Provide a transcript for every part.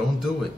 Don't do it.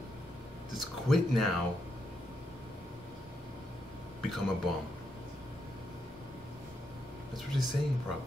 Just quit now. Become a bum. That's what they're saying, probably.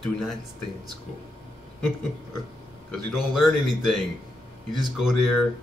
Do not stay in school. Because you don't learn anything. You just go there,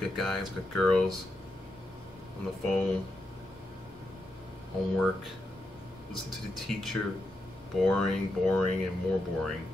get guys, get girls on the phone, homework, listen to the teacher, boring, boring, and more boring.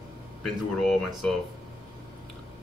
Been through it all myself.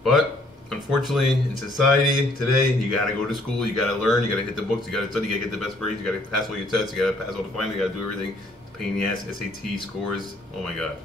But unfortunately, in society today, you gotta go to school, you gotta learn, you gotta hit the books, you gotta study, you gotta get the best grades, you gotta pass all your tests, you gotta pass all the finals, you gotta do everything. Pain in the ass, SAT scores. Oh my god,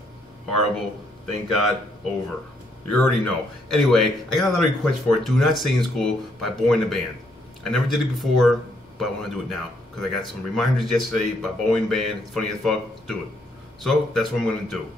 horrible. Thank God, over. You already know. Anyway, I got a lot of requests for it. Do not stay in school by Boyinaband. I never did it before, but I want to do it now because I got some reminders yesterday by about Boyinaband. It's funny as fuck. Do it. So that's what I'm going to do.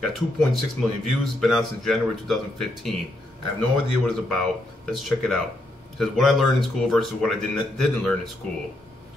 Got 2.6 million views. Been out since January 2015. I have no idea what it's about. Let's check it out. Because what I learned in school versus what I didn't didn't learn in school.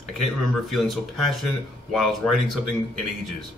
I can't remember feeling so passionate while I was writing something in ages.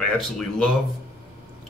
I absolutely love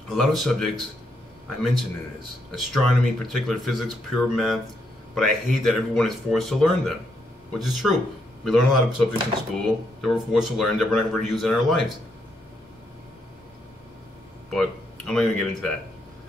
a lot of subjects I mentioned in this astronomy, particular physics, pure math, but I hate that everyone is forced to learn them, which is true. We learn a lot of subjects in school that we're forced to learn that we're not going to use in our lives. But I'm not going to get into that.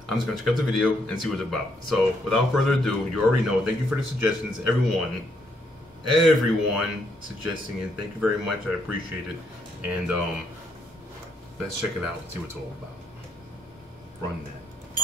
I'm just to check out the video and see what it's about. So, without further ado, you already know. Thank you for the suggestions, everyone. Everyone suggesting it. Thank you very much. I appreciate it. And um, let's check it out and see what it's all about. Run that. It's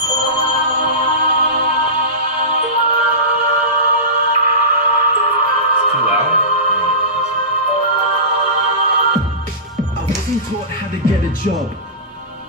too loud? I wasn't taught how to get a job,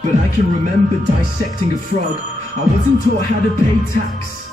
but I can remember dissecting a frog. I wasn't taught how to pay tax,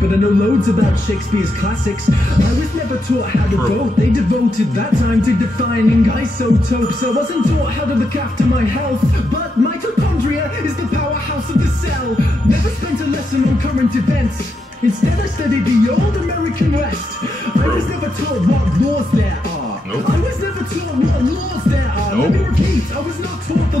but I know loads about Shakespeare's classics. I was never taught how to vote. They devoted that time to defining isotopes. I wasn't taught how to look after my health, but mitochondria is the powerhouse of the cell. Never spent a lesson on current events. Instead, I studied the old American West. I was never taught what laws there are. Nope. I was never taught what laws there are. Nope. Let me repeat, I was not taught the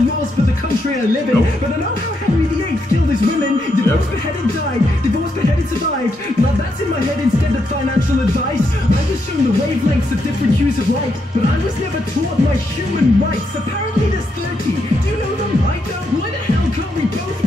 laws for the country I live in. Nope. But I know how Henry Killed his women. Divorced, Yep. beheaded, died. Divorced, beheaded, survived. Now that's in my head instead of financial advice. I was shown the wavelengths of different hues of light. But I was never taught my human rights. Apparently there's 30. Do you know them right now? Why the hell can't we both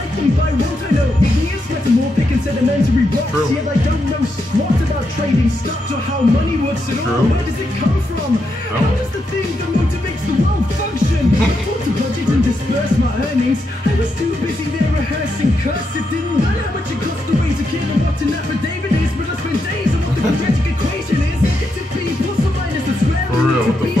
them by? I know igneous, metamorphic, and sedimentary rocks. True. Yet I don't know squat about trading stocks or how money works at all. Where does it come from? How does the thing that motivates the world function? I thought to budget and disperse my earnings. I was too busy there rehearsing cursive. Didn't learn how much it costs to raise a kid and what an affidavit is. But I spent days on what the quadratic equation is. Negative p plus or minus the square root of the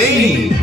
aid.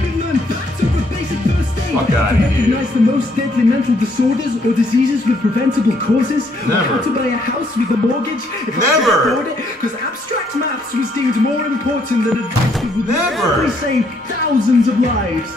Fuck To outta here. recognize the most deadly mental disorders or diseases with preventable causes. Or Never. how to buy a house with a mortgage. If I can't Never. because abstract maths was deemed more important than advice that would Never. literally save thousands of lives.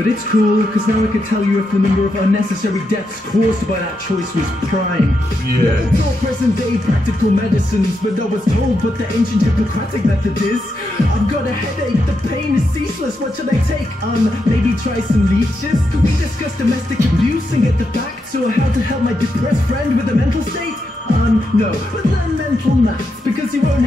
But it's cool, because now I can tell you if the number of unnecessary deaths caused by that choice was prime. Yeah. Taught present day practical medicines, but I was told what the ancient Hippocratic method is. I've got a headache, the pain is ceaseless, what should I take? Um, maybe try some leeches? Could we discuss domestic abuse and get the facts, or how to help my depressed friend with a mental state? Um, no, but learn mental maths, because you won't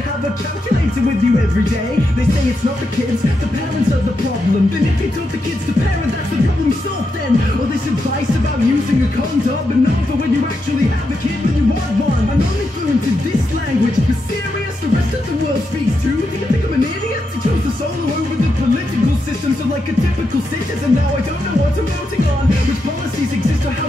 have a calculator with you every day. They say it's not the kids, the parents are the problem. Then if you taught the kids to parent, that's the problem solved then. All this advice about using a condom, but not for when you actually have a kid when you want one. I'm only fluent in this language, but serious, the rest of the world speaks too. Do you think I'm an idiot? You chose the solo over the political system, so like a typical citizen, now I don't know what I'm voting on. Which policies exist or how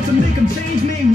to make them change. Name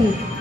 in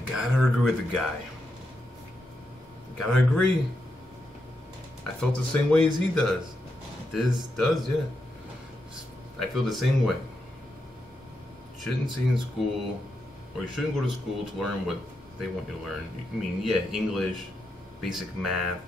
school. Gotta agree with the guy. Gotta agree. I felt the same way as he does. This does, yeah. I feel the same way. Shouldn't see in school, or you shouldn't go to school to learn what they want you to learn. I mean, yeah, English, basic math,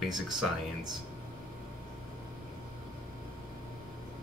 basic science.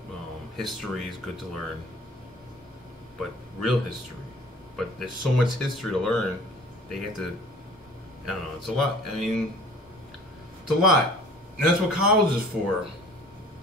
Um, history is good to learn, but real history. But there's so much history to learn. They have to. I don't know. It's a lot. I mean, it's a lot. And that's what college is for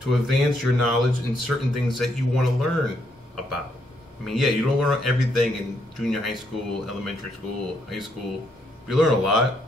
to advance your knowledge in certain things that you want to learn about. I mean, yeah, you don't learn everything in junior high school, elementary school, high school. You learn a lot,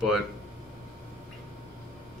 but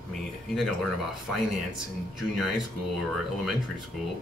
I mean, you're not gonna learn about finance in junior high school or elementary school.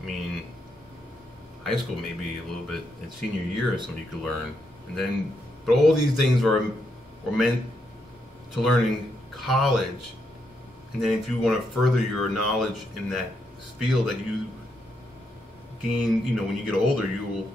I mean, high school maybe a little bit in senior year is something you could learn, and then, but all these things were were meant to learn in college, and then if you want to further your knowledge in that field that you gain, you know, when you get older, you will,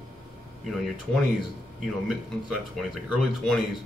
you know, in your twenties, you know, mid, not twenties, like early twenties,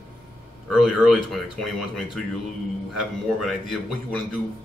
early early twenties, like 21, 22, you have more of an idea of what you want to do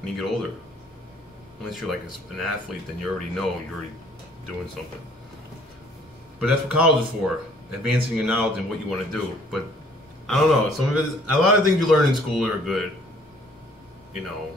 when you get older. Unless you're like an athlete, then you already know you're already doing something. But that's what college is for, advancing your knowledge and what you want to do. But I don't know. Some of it, a lot of things you learn in school are good. You know,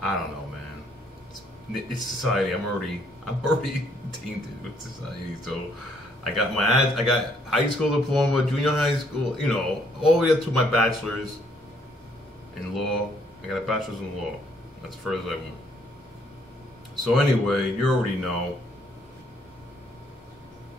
I don't know, man. It's, it's society. I'm already, I'm already tainted with society. So I got my, I got high school diploma, junior high school. You know, all the way up to my bachelor's in law. I got a bachelor's in law. That's far as I went. So anyway, you already know.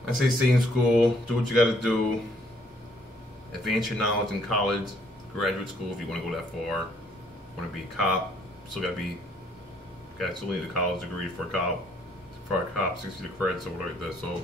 I say stay in school, do what you got to do, advance your knowledge in college, graduate school if you want to go that far. Want to be a cop, still got to be, got to still need a college degree for a cop, for a cop, 60 credits or whatever like that. So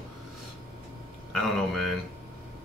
I don't know, man.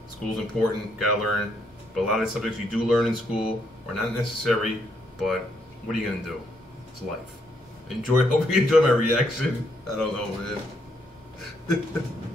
School's important, gotta learn. But a lot of the subjects you do learn in school are not necessary. But what are you gonna do? It's life. Enjoy. Hope you enjoy my reaction. I don't know, man.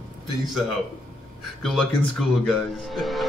Peace out. Good luck in school, guys.